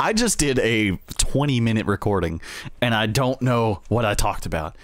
I just did a 20 minute recording and I don't know what I talked about.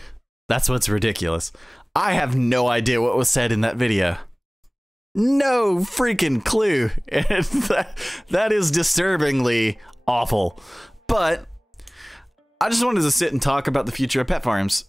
That's what's ridiculous. I have no idea what was said in that video. No freaking clue. And that, that is disturbingly awful. But I just wanted to sit and talk about the future of PettFarms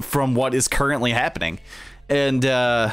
from what is currently happening. And uh,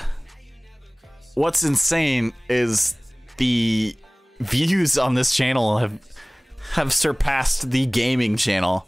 what's insane is the views on this channel have have surpassed the gaming channel,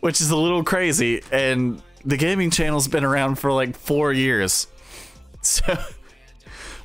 which is a little crazy. And the gaming channel's been around for like four years. So,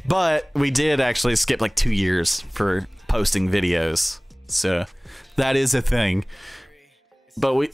but we did actually skip like two years for posting videos. So that is a thing. But we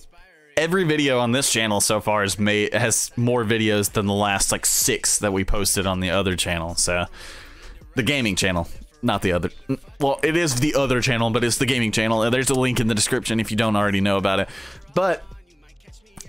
every video on this channel so far has made has more videos than the last like six that we posted on the other channel. So the gaming channel, not the other. Well, it is the other channel, but it's the gaming channel. There's a link in the description if you don't already know about it. But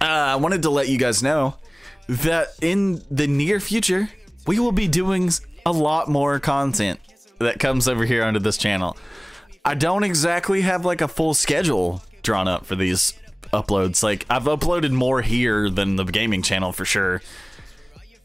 uh, I wanted to let you guys know that in the near future, we will be doing a lot more content that comes over here onto this channel. I don't exactly have like a full schedule drawn up for these uploads. Like I've uploaded more here than the gaming channel for sure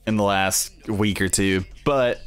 in the last week or two, but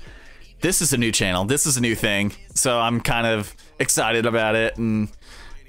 this is a new channel. This is a new thing. So I'm kind of excited about it and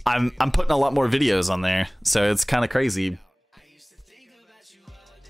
I'm I'm putting a lot more videos on there. So it's kind of crazy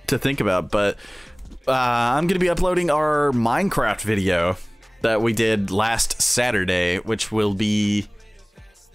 to think about, but uh, I'm going to be uploading our Minecraft video that we did last Saturday, which will be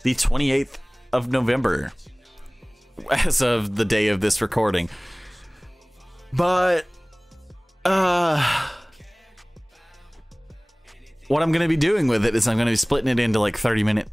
the 28th of November as of the day of this recording. But uh what I'm going to be doing with it is I'm going to be splitting it into like 30 minute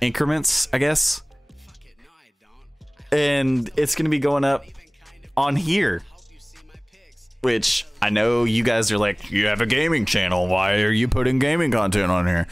increments, I guess. And it's going to be going up on here. Which I know you guys are like, you have a gaming channel. Why are you putting gaming content on here?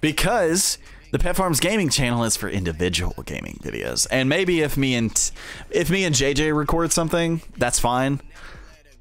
Because the PettFarms gaming channel is for individual gaming videos. And maybe if me and if me and JJ record something, that's fine.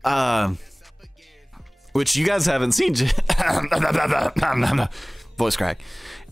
Um which you guys haven't seen voice crack.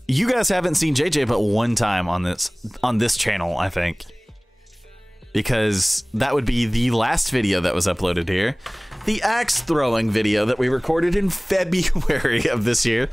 You guys haven't seen JJ but one time on this on this channel, I think. Because that would be the last video that was uploaded here. The axe throwing video that we recorded in February of this year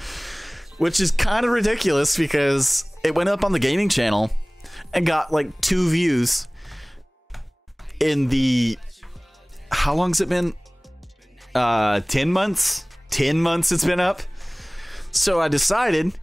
which is kind of ridiculous because it went up on the gaming channel and got like two views in the how long's it been uh 10 months 10 months it's been up so i decided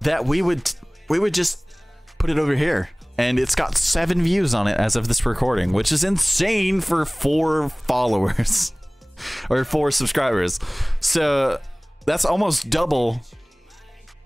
that we would we would just put it over here and it's got seven views on it as of this recording which is insane for four followers or four subscribers so that's almost double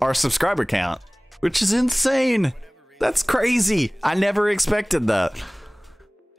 our subscriber count, which is insane. That's crazy. I never expected that.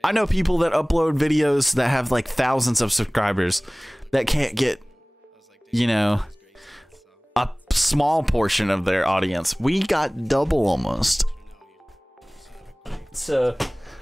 I know people that upload videos that have like thousands of subscribers that can't get, you know, a small portion of their audience. We got double almost. So,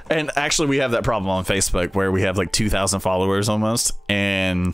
and actually, we have that problem on Facebook where we have like 2,000 followers almost, and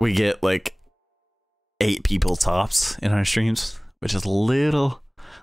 we get like eight people tops in our streams, which is a little,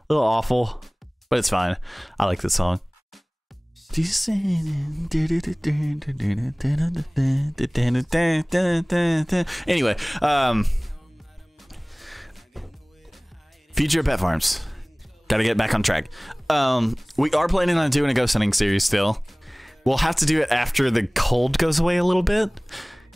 little awful, but it's fine. I like this song. Anyway, um, future PettFarms. Got to get back on track. Um, we are planning on doing a ghost hunting series still. We'll have to do it after the cold goes away a little bit,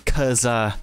cause uh,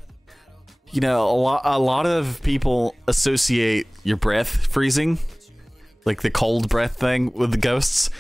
you know, a lot a lot of people associate your breath freezing, like the cold breath thing with the ghosts.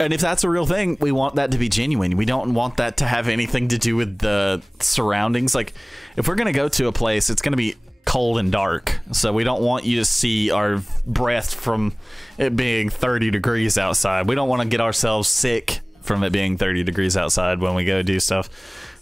And if that's a real thing, we want that to be genuine. We don't want that to have anything to do with the surroundings. Like, if we're gonna go to a place, it's gonna be cold and dark. So we don't want you to see our breath from it being 30 degrees outside. We don't want to get ourselves sick from it being 30 degrees outside when we go do stuff.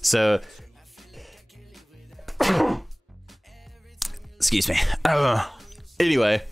So Excuse me. Uh, anyway,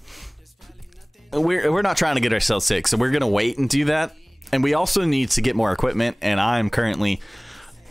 we're we're not trying to get ourselves sick, so we're gonna wait and do that. And we also need to get more equipment, and I'm currently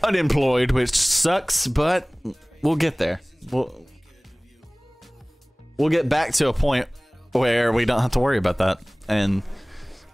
unemployed, which sucks, but we'll get there. We'll we'll get back to a point where we don't have to worry about that. And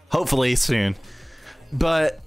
hopefully soon. But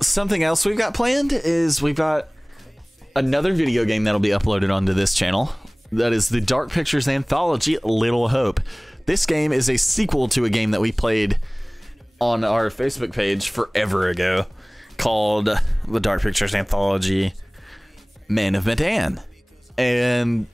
something else we've got planned is we've got another video game that'll be uploaded onto this channel. That is the Dark Pictures anthology Little Hope. This game is a sequel to a game that we played on our Facebook page forever ago called the Dark Pictures Anthology Man of Medan. And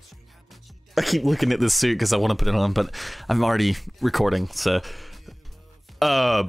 I keep looking at this suit because I want to put it on, but I'm already recording, so uh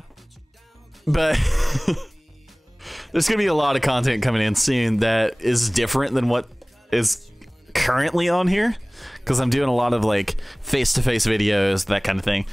but there's gonna be a lot of content coming in soon that is different than what is currently on here because I'm doing a lot of like face-to-face videos, that kind of thing.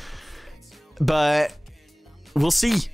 But we'll see.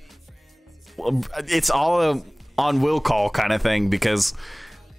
It's all a on will call kind of thing because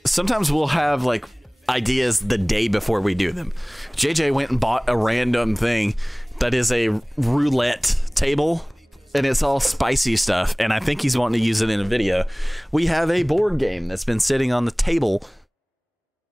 sometimes we'll have like ideas the day before we do them. JJ went and bought a random thing that is a roulette table and it's all spicy stuff and I think he's wanting to use it in a video. We have a board game that's been sitting on the table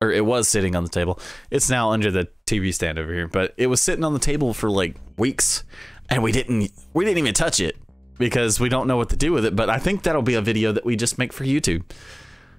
or it was sitting on the table. It's now under the TV stand over here, but it was sitting on the table for like weeks and we didn't we didn't even touch it because we don't know what to do with it, but I think that'll be a video that we just make for YouTube.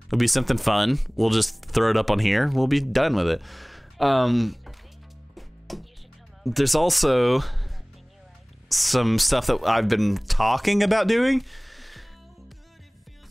It'll be something fun. We'll just throw it up on here. We'll be done with it. Um there's also some stuff that I've been talking about doing.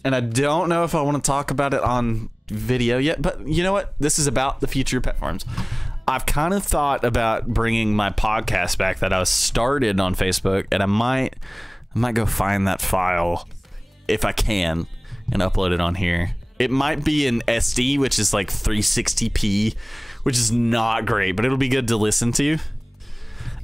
And I don't know if I want to talk about it on video yet, but you know what? This is about the future of PettFarms. I've kind of thought about bringing my podcast back that I started on Facebook, and I might, I might go find that file if I can and upload it on here. It might be in SD, which is like 360p, which is not great, but it'll be good to listen to.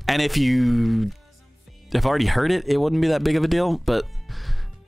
And if you have already heard it, it wouldn't be that big of a deal, but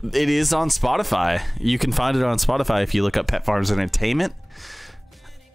it is on Spotify. You can find it on Spotify if you look up PettFarms Entertainment.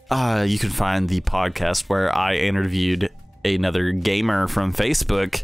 Uh, you can find the podcast where I interviewed another gamer from Facebook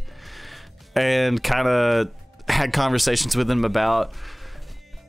and kind of had conversations with him about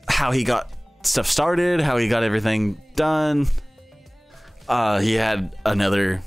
how he got stuff started, how he got everything done. Uh, he had another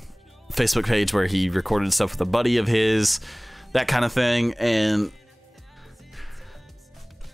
Facebook page where he recorded stuff with a buddy of his, that kind of thing, and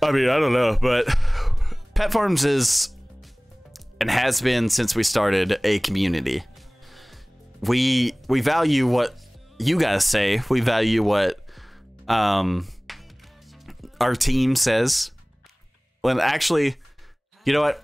I mean, I don't know, but PettFarms is and has been since we started a community. We we value what you guys say. We value what um our team says. When actually, you know what?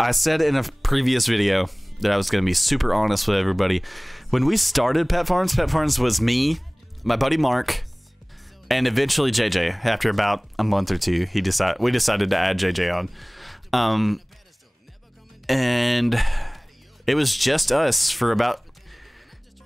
I said in a previous video that I was going to be super honest with everybody. When we started PettFarms, Pet Farms was me, my buddy Mark, and eventually JJ. After about a month or two, he decided we decided to add JJ on, um, and it was just us for about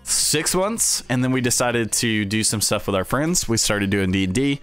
six months, and then we decided to do some stuff with our friends. We started doing D and D,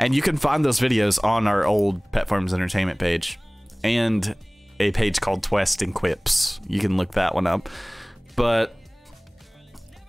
and you can find those videos on our old PettFarms Entertainment page, and a page called Twest and Quips. You can look that one up, but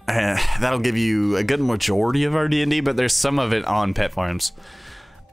uh, that'll give you a good majority of our D&D, but there's some of it on PettFarms.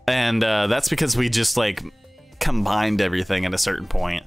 And uh, that's because we just like combined everything at a certain point.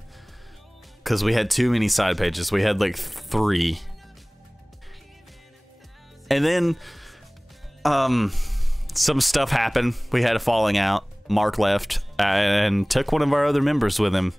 Because we had too many side pages. We had like three. And then um, some stuff happened. We had a falling out. Mark left and took one of our other members with him.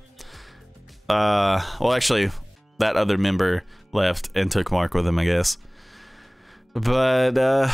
Uh, well, actually, that other member left and took Mark with him, I guess. But uh,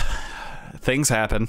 things happen.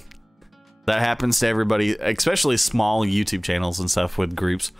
That happens to everybody, especially small YouTube channels and stuff with groups.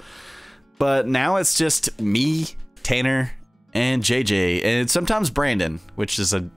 But now it's just me, Tanner, and JJ, and sometimes Brandon, which is a,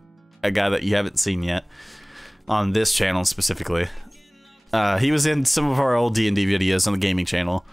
a guy that you haven't seen yet on this channel specifically. Uh, he was in some of our old D&D videos on the gaming channel.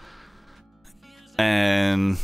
And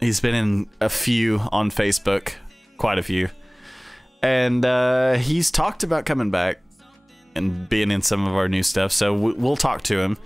he's been in a few on Facebook, quite a few and uh, he's talked about coming back and being in some of our new stuff. So we'll talk to him.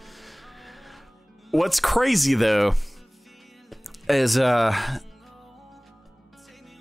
What's crazy though is uh,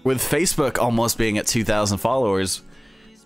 with Facebook almost being at 2,000 followers,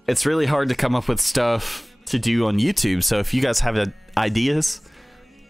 it's really hard to come up with stuff to do on YouTube. So if you guys have ideas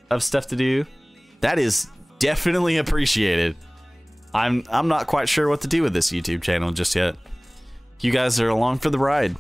of stuff to do, that is definitely appreciated. I'm I'm not quite sure what to do with this YouTube channel just yet you guys are along for the ride.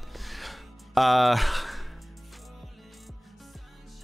Uh,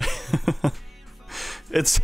it's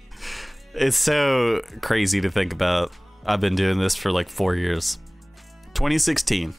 it's so crazy to think about. I've been doing this for like four years. 2016.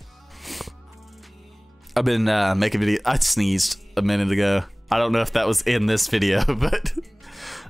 I've been uh, making video. I sneezed a minute ago. I don't know if that was in this video, but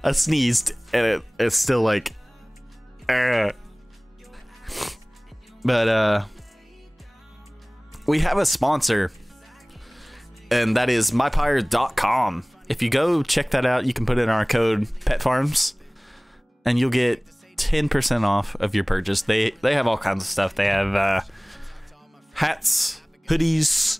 I sneezed and it, it's still like. Uh. But uh, we have a sponsor, and that is mypire.com. If you go check that out, you can put in our code PettFarms, and you'll get 10% off of your purchase. They they have all kinds of stuff. They have uh, hats, hoodies.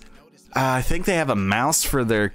Uh, I think they have a mouse for their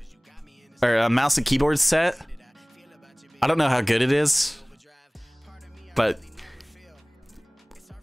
or a mouse and keyboard set. I don't know how good it is, but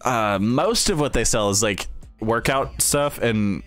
uh, most of what they sell is like workout stuff and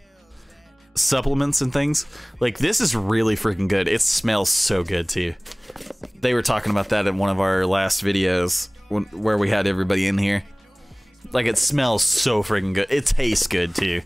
supplements and things. Like this is really freaking good. It smells so good too. They were talking about that in one of our last videos when, where we had everybody in here. Like it smells so freaking good. It tastes good too.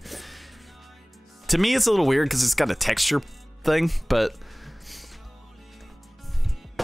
To me, it's a little weird because it's got a texture thing, but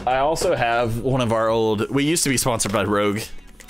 I also have one of our old. We used to be sponsored by Rogue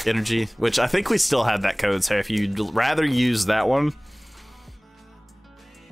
Energy, which I think we still have that code. So if you'd rather use that one,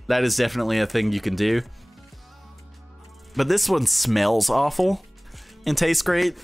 that is definitely a thing you can do. But this one smells awful and tastes great.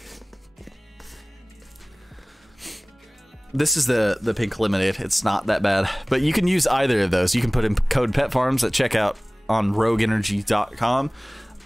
This is the the pink lemonade. It's not that bad, but you can use either of those. You can put in code PettFarms at checkout on RogueEnergy.com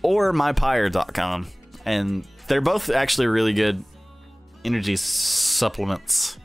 or MyPyre.com, and they're both actually really good energy supplements.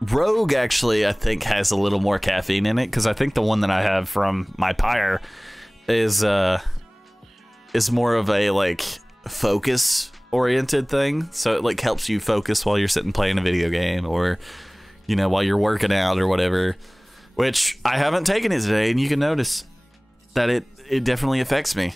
Rogue actually, I think, has a little more caffeine in it because I think the one that I have from my Pyre is uh is more of a like focus oriented thing. So it like helps you focus while you're sitting playing a video game or you know while you're working out or whatever. Which I haven't taken it today, and you can notice that it it definitely affects me.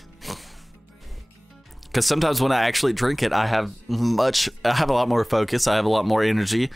Because sometimes when I actually drink it, I have much, I have a lot more focus. I have a lot more energy,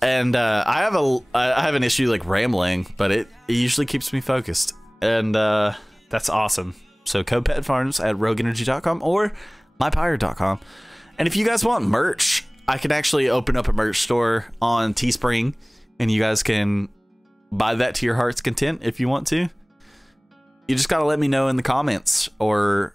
and uh, I have a, I have an issue like rambling, but it, it usually keeps me focused, and uh, that's awesome. So code Farms at RogueEnergy.com or MyPire.com, and if you guys want merch, I can actually open up a merch store on Teespring, and you guys can buy that to your heart's content if you want to. You just gotta let me know in the comments or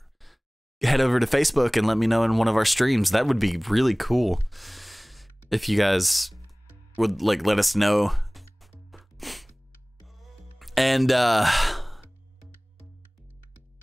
head over to Facebook and let me know in one of our streams. That would be really cool if you guys would like let us know. And uh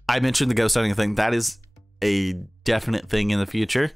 I mentioned the ghost hunting thing. That is a definite thing in the future.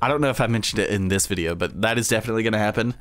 I don't know if I mentioned it in this video, but that is definitely going to happen.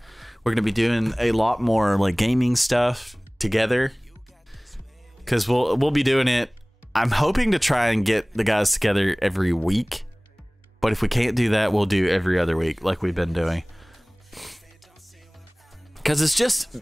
We're going to be doing a lot more like gaming stuff together cuz we'll we'll be doing it I'm hoping to try and get the guys together every week. But if we can't do that, we'll do every other week like we've been doing. Cuz it's just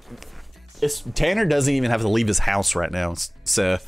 it's Tanner doesn't even have to leave his house right now. So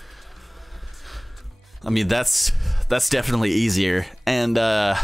I mean, that's that's definitely easier. And uh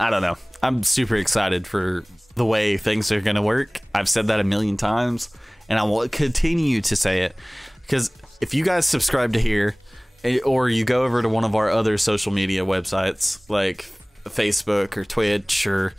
I don't know. I'm super excited for the way things are going to work. I've said that a million times and I will continue to say it because if you guys subscribe to here eh, or you go over to one of our other social media websites like Facebook or Twitch or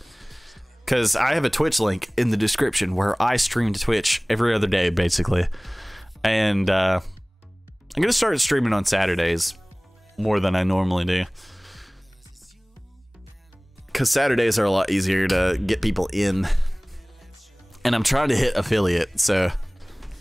because I have a Twitch link in the description where I stream to Twitch every other day basically, and uh, I'm gonna start streaming on Saturdays more than I normally do because Saturdays are a lot easier to get people in, and I'm trying to hit affiliate, so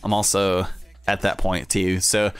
I'm also at that point too. So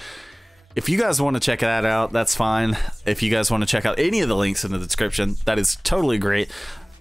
if you guys want to check that out, that's fine. If you guys want to check out any of the links in the description, that is totally great.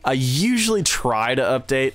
I usually try to update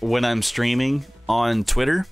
when I'm streaming on Twitter.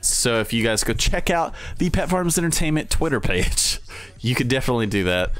So if you guys go check out the PettFarms Entertainment Twitter page, you could definitely do that.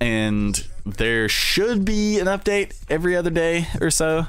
And there should be an update every other day or so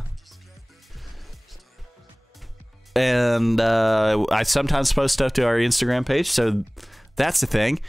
and uh, I sometimes post stuff to our Instagram page, so that's the thing.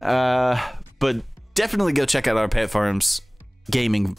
Uh, but definitely go check out our PettFarms gaming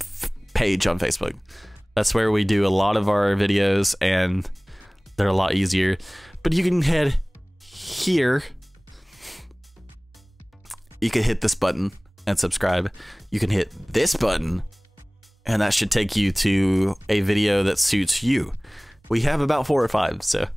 page on Facebook. That's where we do a lot of our videos, and they're a lot easier. But you can head here, you can hit this button and subscribe. You can hit this button, and that should take you to a video that suits you. We have about four or five, so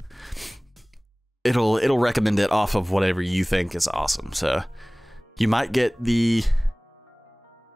it'll it'll recommend it off of whatever you think is awesome. So you might get the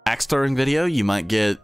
axe throwing video. You might get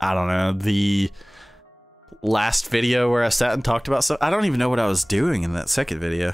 I don't know the last video where I sat and talked about stuff. I don't even know what I was doing in that second video.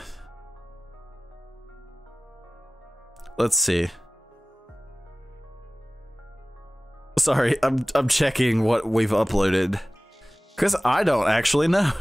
Let's see. Sorry, I'm I'm checking what we've uploaded. Cause I don't actually know.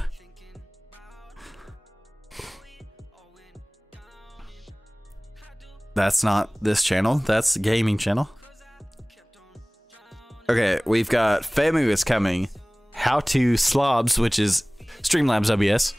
That's not this channel. That's gaming channel. Okay, we've got Famu is coming. How to Slobs, which is Streamlabs OBS.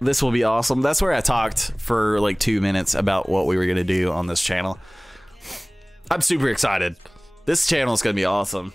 This will be awesome. That's where I talked for like two minutes about what we were gonna do on this channel. I'm super excited. This channel is gonna be awesome.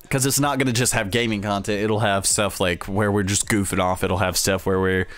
Because it's not gonna just have gaming content. It'll have stuff like where we're just goofing off. It'll have stuff where we're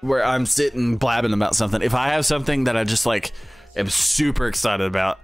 where I'm sitting blabbing about something. If I have something that I just like am super excited about,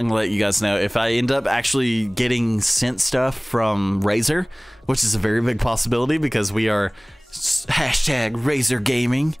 I'm let you guys know. If I end up actually getting sent stuff from Razer, which is a very big possibility because we are hashtag Razer Gaming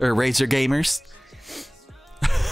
or Razer Gamers.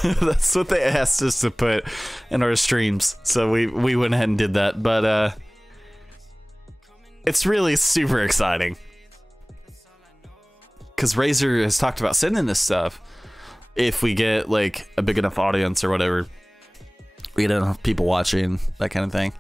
That's what they asked us to put in our streams, so we we went ahead and did that. But uh, it's really super exciting because Razer has talked about sending this stuff if we get like a big enough audience or whatever. We get enough people watching, that kind of thing,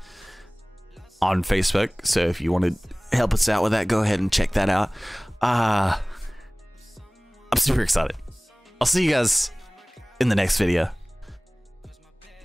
on Facebook. So if you want to help us out with that, go ahead and check that out. Uh, I'm super excited. I'll see you guys in the next video.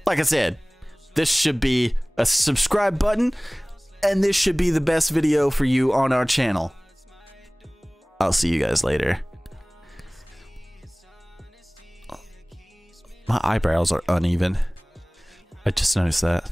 Like I said, this should be a subscribe button, and this should be the best video for you on our channel. I'll see you guys later. My eyebrows are uneven. I just noticed that.